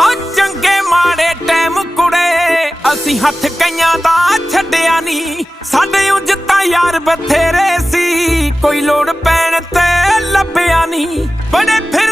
ਆ ਚੰਗੇ ਮਾੜੇ ਟਾਈਮ ਕੁੜੇ, ਅਸੀਂ ਹੱਥ ਕਈਆਂ ਦਾ ਛੱਡਿਆ ਨਹੀਂ ਸਾਡੇ ਉਂਝ ਤਾਂ ਯਾਰ ਬਥੇਰੇ ਸੀ, ਕੋਈ ਲੋੜ ਪੈਣ ਤੇ ਲੱਭਿਆ ਨਹੀਂ ਬੜੇ ਫਿਰ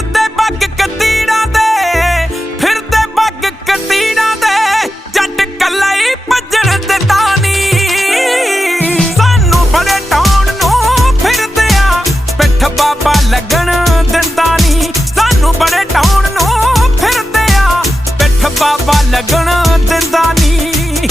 ਲੱਗਣ ਦਿੰਦਾ ਨਹੀਂ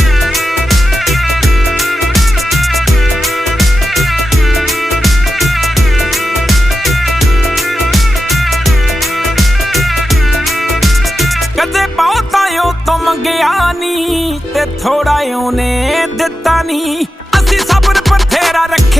ਕਦੇ ਬਹੁਤਾ ਉਹ ਤੋਂ ਮੰਗਿਆ ਨਹੀਂ ਤੇ ਥੋੜਾ ਉਹਨੇ ਦਿੱਤਾ ਨਹੀਂ ਅਸੀਂ ਸਬਰ ਬਥੇਰਾ ਰੱਖਿਆ।